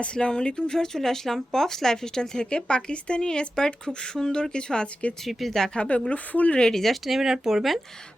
আসসালামু আলাইকুম স্যার চলে আসলাম পপস লাইফস্টাইল থেকে। পাকিস্তানি ইন্সপায়ার্ড খুব সুন্দর কিছু আজকে থ্রি পিস দেখাবো, এগুলো ফুল রেডি জাস্ট নেবেন আর পরবেন।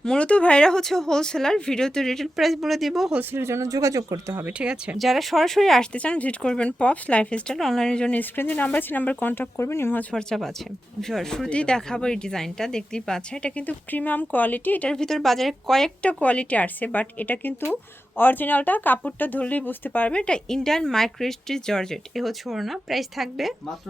মূলত ভাইরা হচ্ছে হোলসেলার ভিডিওতে রিটেল প্রাইস বলে দিব হোলসেলের জন্য যোগাযোগ করতে হবে, ঠিক আছে? যারা সরাসরি আসতে চান ভিজিট করবেন পপস লাইফস্টাইল অনলাইনের জন্য স্ক্রিন স্ক্রিনে নাম্বার আছে নাম্বার কন্ট্যাক্ট করবেন ইমহাজ হোয়াটসঅ্যাপ আছে। স্যার শুরুতেই দেখাবো এই ডিজাইনটা, দেখতেই পাচ্ছেন, এটা কিন্তু প্রিমিয়াম কোয়ালিটি এটার ভিতর বাজারে কয়েকটা কোয়ালিটি আসছে বাট এটা কিন্তু অরিজিনালটা কাপড়টা ধরলেই বুঝতে পারবে। এটা ইন্ডিয়ান মাইক্রোস্টিচ জর্জেট এ হচ্ছে ওড়না। প্রাইস থাকবে মাত্র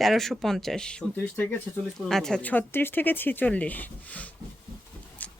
তেরোশো পঞ্চাশ। থেকে আচ্ছা। ছত্রিশ থেকে ছিচল্লিশ।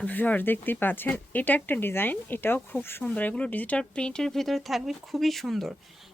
ভিউয়ার দেখতেই পাচ্ছেন। এটা একটা ডিজাইন। এটাও খুব সুন্দর। এগুলো ডিজিটাল প্রিন্টের ভিতরে থাকবে। খুবই সুন্দর।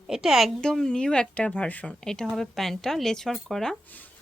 এটা একদম নিউ একটা ভার্সন এটা হবে প্যান্টটা লেচওয়ার্ক করা।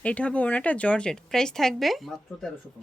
এটা হবে ওনাটা জর্জেট। প্রাইস থাকবে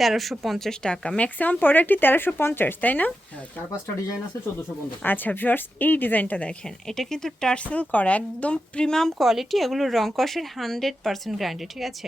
তেরোশো পঞ্চাশ। টাকা। ম্যাক্সিমাম প্রোডাক্টই তেরোশো পঞ্চাশ তাই না? হ্যাঁ চার পাঁচটা ডিজাইন আছে চোদ্দশো পঞ্চাশ। আচ্ছা ভিউয়ার্স এই ডিজাইনটা দেখেন। এটা কিন্তু টার্সেল করা একদম প্রিমিয়াম কোয়ালিটি এগুলো রং কষের হান্ড্রেড পার্সেন্ট গ্যারান্টি ঠিক আছে?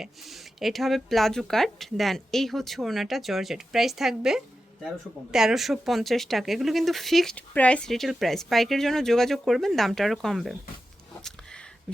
এটা হবে প্লাজো কাট দেন এই হচ্ছে ওনাটা জর্জেট। প্রাইস থাকবে তেরোশো পঞ্চাশ। টাকা। এগুলো কিন্তু ফিক্সড প্রাইস রিটেল প্রাইস পাইকের জন্য যোগাযোগ করবেন দামটা আরও কমবে।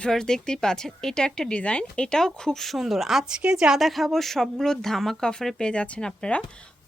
ভিউয়ার্স দেখতেই পাচ্ছেন এটা একটা ডিজাইন এটাও খুব সুন্দর। আজকে যা দেখাবো সবগুলো ধামাকা অফারে পেয়ে যাচ্ছেন আপনারা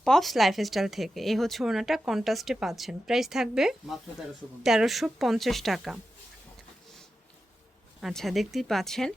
পপস লাইফস্টাইল থেকে। এই হচ্ছে ওনাটা কন্ট্রাস্টে পাচ্ছেন। প্রাইস থাকবে তেরোশো পঞ্চাশ। টাকা। আচ্ছা দেখতেই পাচ্ছেন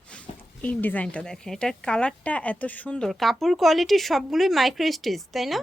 এই ডিজাইনটা দেখেন এটার কালারটা এত সুন্দর। কাপড় কোয়ালিটি সবগুলোই মাইক্রো স্টিচ তাই না?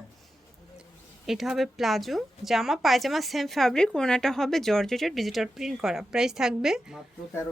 এটা হবে প্লাজো। জামা পায়জামা সেম ফ্যাব্রিক ওনাটা হবে জর্জেটের ডিজিটাল প্রিন্ট করা। প্রাইস থাকবে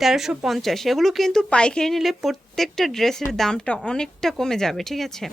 তেরোশো পঞ্চাশ। এগুলো কিন্তু পাইকারি নিলে প্রত্যেকটা ড্রেসের দামটা অনেকটা কমে যাবে ঠিক আছে?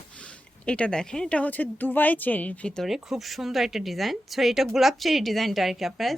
এটা দেখেন এটা হচ্ছে দুবাই চেরির ভিতরে খুব সুন্দর একটা ডিজাইন। সো এটা গোলাপ চেরি ডিজাইনটা আর কি আপনারা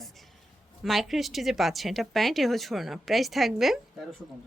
মাইক্রো স্টিচে পাচ্ছেন এটা প্যান্ট এ হচ্ছে না প্রাইস থাকবে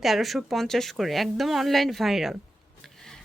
তেরোশো পঞ্চাশ। করে একদম অনলাইন ভাইরাল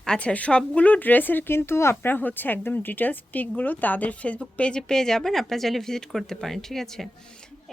আচ্ছা সবগুলো ড্রেসের কিন্তু আপনার হচ্ছে একদম ডিটেলস পিকগুলো তাদের ফেসবুক পেজে পেয়ে যাবেন আপনারা চাইলে ভিজিট করতে পারেন ঠিক আছে?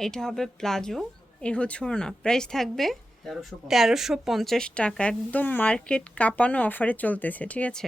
এটা হবে প্লাজো এই হচ্ছে না প্রাইস থাকবে তেরোশো পঞ্চাশ। টাকা একদম মার্কেট কাঁপানো অফারে চলতেছে ঠিক আছে?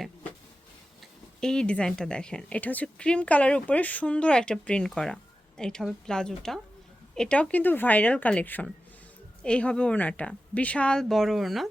এই ডিজাইনটা দেখেন এটা হচ্ছে ক্রিম কালারের উপরে সুন্দর একটা প্রিন্ট করা এটা হবে প্লাজোটা এটাও কিন্তু ভাইরাল কালেকশন এই হবে ওড়নাটা। বিশাল বড় ওড়না।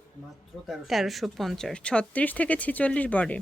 তেরোশো পঞ্চাশ। ছত্রিশ থেকে ছিচল্লিশ বডি।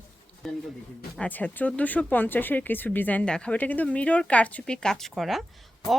আচ্ছা চোদ্দোশো পঞ্চাশের কিছু ডিজাইন দেখাবো। এটা কিন্তু মিরর কারচুপি কাজ করা।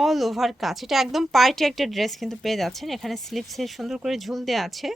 অল ওভার কাজ এটা একদম পার্টি একটা ড্রেস কিন্তু পেয়ে যাচ্ছেন। এখানে স্লিপসে সুন্দর করে ঝুল দেওয়া আছে।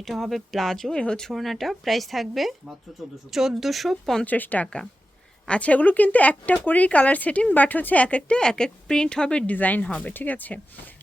এটা হবে প্লাজো। এ হচ্ছে ওড়নাটা। প্রাইস থাকবে চোদ্দোশো পঞ্চাশ। টাকা। আচ্ছা এগুলো কিন্তু একটা করেই কালার সেটিং বাট হচ্ছে এক একটা এক এক প্রিন্ট হবে ডিজাইন হবে ঠিক আছে?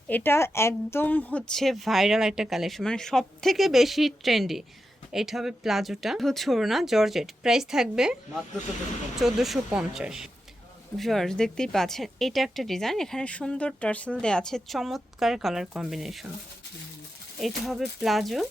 এটা একদম হচ্ছে ভাইরাল একটা কালেকশন মানে সব থেকে বেশি ট্রেন্ডি এটা হবে প্লাজোটা হচ্ছে ওড়না জর্জেট প্রাইস থাকবে চোদ্দশো পঞ্চাশ। ভিউয়ার্স দেখতেই পাচ্ছেন এটা একটা ডিজাইন এখানে সুন্দর টার্সেল দেওয়া আছে চমৎকার কালার কম্বিনেশন এটা হবে প্লাজো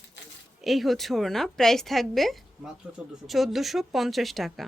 এই হচ্ছে ওড়না। প্রাইস থাকবে চোদ্দোশো পঞ্চাশ। টাকা।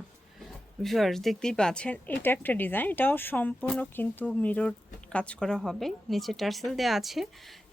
ভিউয়ার্স দেখতেই পাচ্ছেন এটা একটা ডিজাইন এটাও সম্পূর্ণ কিন্তু মিরর কাজ করা হবে। নিচে টার্সেল দেওয়া আছে।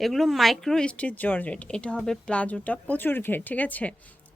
এগুলো মাইক্রো স্টিচ জর্জেট। এটা হবে প্লাজোটা প্রচুর ঘের ঠিক আছে?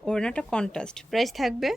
ওড়নাটা কন্ট্রাস্ট। প্রাইস থাকবে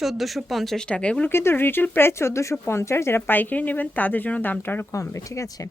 চোদ্দশো পঞ্চাশ টাকা। এগুলো কিন্তু রিটেল প্রাইস চোদ্দোশো পঞ্চাশ। যারা পাইকারি নেবেন তাদের জন্য দামটা আরও কমবে ঠিক আছে?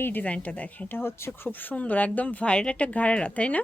এই ডিজাইনটা দেখেন এটা হচ্ছে খুব সুন্দর একদম ভাইরাল একটা ঘাড়েরা তাই না?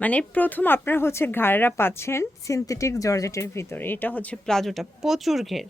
মানে প্রথম আপনারা হচ্ছে ঘাড়েরা পাচ্ছেন সিনথেটিক জর্জেটের ভিতরে। এটা হচ্ছে প্লাজোটা প্রচুর ঘের।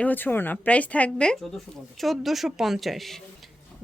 এ হচ্ছে ওনা প্রাইস থাকবে চোদ্দোশো পঞ্চাশ।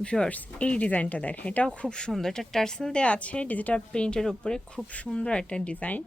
ভিউয়ার্স এই ডিজাইনটা দেখেন এটাও খুব সুন্দর। এটা টার্সেল দেওয়া আছে ডিজিটাল প্রিন্টের উপরে খুব সুন্দর একটা ডিজাইন।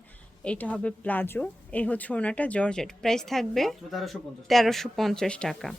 এইটা হবে প্লাজো এই হচ্ছে ওনাটা জর্জেট প্রাইস থাকবে তেরোশো পঞ্চাশ তেরোশো পঞ্চাশ টাকা।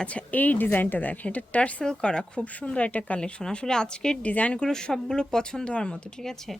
আচ্ছা এই ডিজাইনটা দেখেন এটা টার্সেল করা খুব সুন্দর একটা কালেকশন আসলে আজকের ডিজাইনগুলো সবগুলো পছন্দ হওয়ার মতো ঠিক আছে?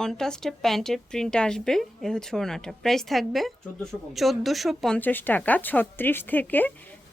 কন্ট্রাস্টে প্যান্টের প্রিন্ট আসবে এ হচ্ছে ওনাটা প্রাইস থাকবে চোদ্দোশো পঞ্চাশ। টাকা ছত্রিশ থেকে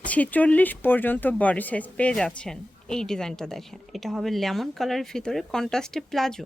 ছেচল্লিশ পর্যন্ত বডি সাইজ পেয়ে যাচ্ছেন। এই ডিজাইনটা দেখেন এটা হবে লেমন কালারের ভিতরে কন্ট্রাস্টে প্লাজো।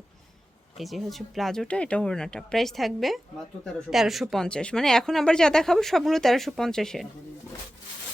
এই যে হচ্ছে প্লাজোটা এটা ওড়নাটা। প্রাইস থাকবে তেরোশো পঞ্চাশ। মানে এখন আবার যা দেখাবো সবগুলো তেরোশো পঞ্চাশের।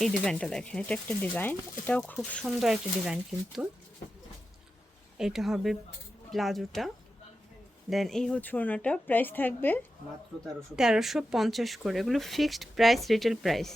এই ডিজাইনটা দেখেন এটা একটা ডিজাইন এটাও খুব সুন্দর একটা ডিজাইন কিন্তু। এটা হবে প্লাজোটা। দেন এই হচ্ছে ওড়নাটা। প্রাইস থাকবে তেরোশো তেরোশো পঞ্চাশ করে। এগুলো ফিক্সড প্রাইস রিটেল প্রাইস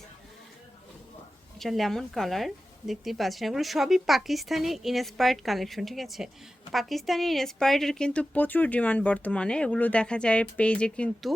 এটা লেমন কালার দেখতেই পাচ্ছেন। এগুলো সবই পাকিস্তানি ইনস্পায়ার্ড কালেকশন ঠিক আছে? পাকিস্তানি ইনস্পায়ার্ডের কিন্তু প্রচুর ডিমান্ড বর্তমানে। এগুলো দেখা যায় পেজে কিন্তু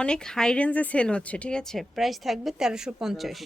অনেক হাই রেঞ্জে সেল হচ্ছে ঠিক আছে? প্রাইস থাকবে তেরোশো পঞ্চাশ।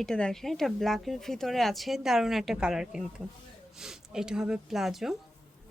এটা দেখেন এটা ব্ল্যাকের ভিতরে আছে দারুণ একটা কালার কিন্তু। এটা হবে প্লাজো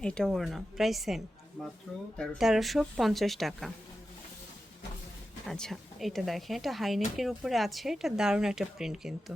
এটা ওড়না প্রাইস সেম তেরোশো পঞ্চাশ টাকা। আচ্ছা এটা দেখেন এটা হাইনেকের উপরে আছে এটা দারুণ একটা প্রিন্ট কিন্তু।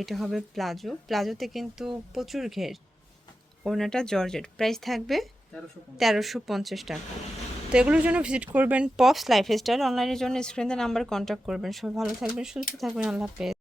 এটা হবে প্লাজো প্লাজোতে কিন্তু প্রচুর ঘের। ওড়নাটা জর্জেট। প্রাইস থাকবে তেরোশো পঞ্চাশ। টাকা। তো এগুলোর জন্য ভিজিট করবেন পপস লাইফস্টাইল অনলাইনের জন্য স্ক্রিনে নাম্বার কন্ট্যাক্ট করবেন। সবাই ভালো থাকবেন সুস্থ থাকবেন আল্লাহ হাফেজ।